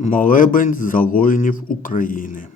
Молебень за воїнів України.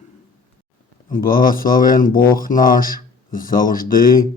Благословен Бог наш завжди,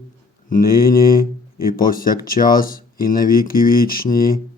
нині і повсякчас, і на віки вічні.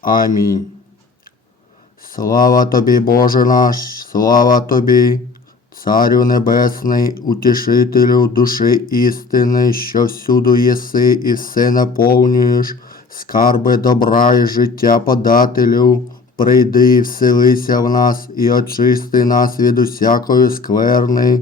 Амінь. Слава тобі, Боже наш, слава тобі, Царю Небесний, утішителю душі істини, що всюду єси і все наповнюєш, скарби добра і життя подателю, прийди вселися в нас і очисти нас від усякої скверни,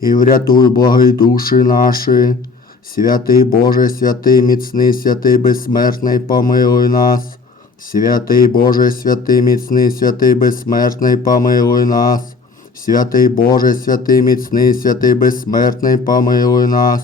і врятуй благі душі наші. Святий Боже, святий міцний, святий безсмертний, помилуй нас. Святий Боже, святий міцний, святий безсмертний, помилуй нас. Святий Боже, святий міцний, святий безсмертний, помилуй нас.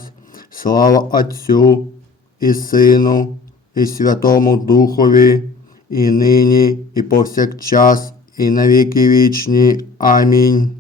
Слава Отцю і Сину, і Святому Духові, і нині, і повсякчас, і на віки вічні. Амінь.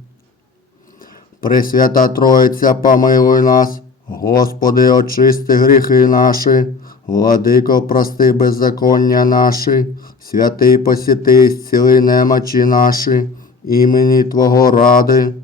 Пресвята Троїця, помилуй нас, Господи, очисти гріхи наші, владико, прости беззаконня наші, святий посіти, зціли немочі наші, імені Твого ради.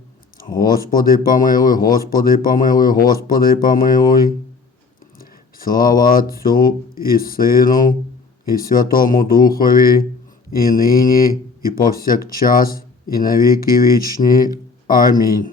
Господи, помилуй, Господи, помилуй, Господи, помилуй. Слава Отцю і Сину, і Святому Духові, і нині, і повсякчас, і на віки вічні. Амінь.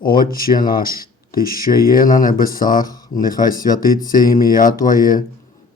Отче наш, Ти що є на небесах, нехай святиться ім'я Твоє,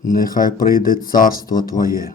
нехай прийде царство Твоє,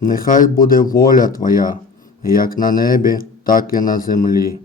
нехай буде воля Твоя, як на небі, так і на землі.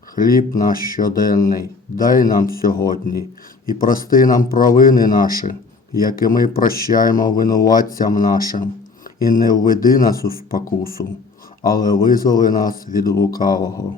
Хліб наш щоденний, дай нам сьогодні, і прости нам провини наші, як і ми прощаємо винуватцям нашим, і не введи нас у спокусу, але визволи нас від лукавого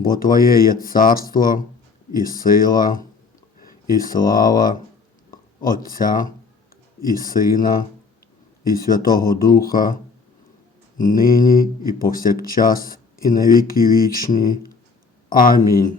бо Твоє є царство і сила, і слава Отця і Сина, і Святого Духа, нині і повсякчас, і на віки вічні. Амінь.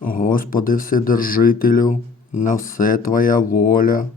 Господи Вседержителю, на все Твоя воля,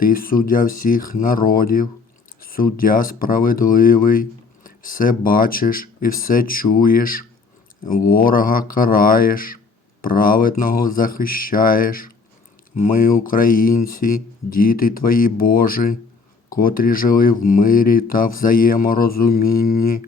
Ти суддя всіх народів, суддя справедливий, все бачиш і все чуєш. Ворога караєш, праведного захищаєш. Ми, українці, діти Твої Божі, котрі жили в мирі та взаєморозумінні,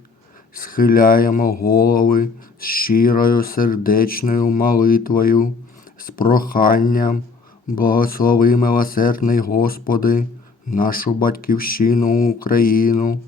схиляємо голови з щирою сердечною молитвою, з проханням, благослови милосердний Господи, нашу батьківщину Україну,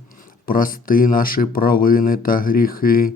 прости наші провини та гріхи.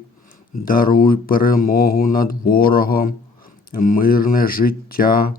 Даруй перемогу над ворогом, мирне життя,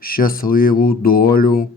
щасливу долю,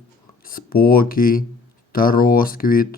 спокій та розквіт.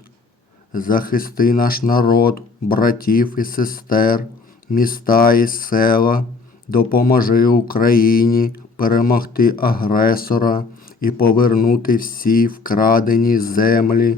Захисти наш народ, братів і сестер, міста і села, допоможи Україні перемогти агресора і повернути всі вкрадені землі.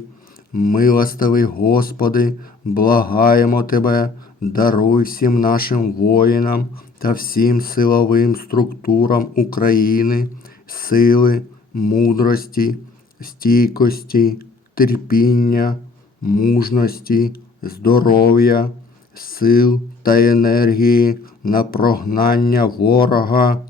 Милостивий Господи, благаємо Тебе, даруй всім нашим воїнам та всім силовим структурам України сили, мудрості, стійкості, терпіння, мужності, здоров'я, сил та енергії на прогнання ворога.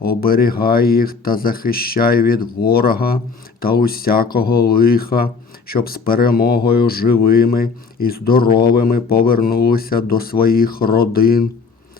Оберігай їх та захищай від ворога та усякого лиха, щоб з перемогою живими і здоровими повернулися до своїх родин,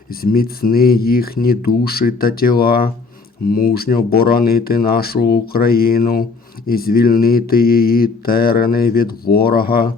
зміцни їхні душі та тіла, мужньо боронити нашу Україну і звільнити її терени від ворога.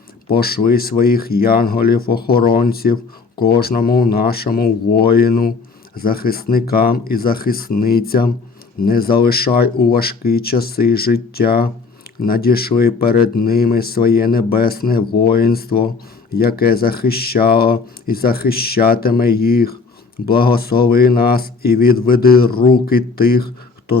Пошли своїх янголів-охоронців кожному нашому воїну захисникам і захисницям, не залишай у важкі часи життя, надійшли перед ними своє небесне воїнство, яке захищало і захищатиме їх. Благослови нас і відведи руки тих, хто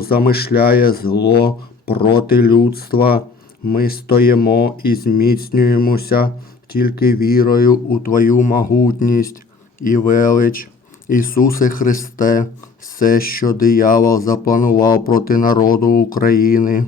замишляє зло проти людства. Ми стоїмо і зміцнюємося тільки вірою у Твою могутність і велич. Ісусе Христе, все, що диявол запланував проти народу України,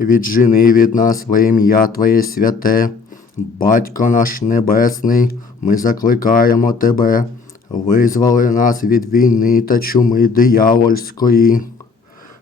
віджени від нас во ім'я Твоє святе, Батько наш Небесний, ми закликаємо Тебе, визволи нас від війни та чуми диявольської,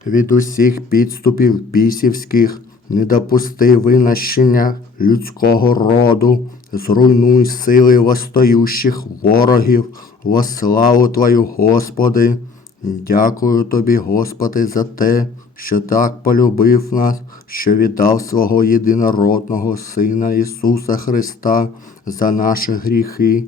від усіх підступів бісівських, не допусти винищення людського роду, зруйнуй сили востоющих ворогів, во славу Твою, Господи. Дякую Тобі, Господи, за те, що так полюбив нас, що віддав свого єдинородного Сина Ісуса Христа за наші гріхи.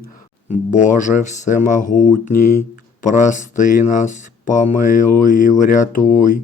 Боже Всемогутній, прости нас, помилуй і врятуй.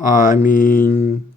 Амінь.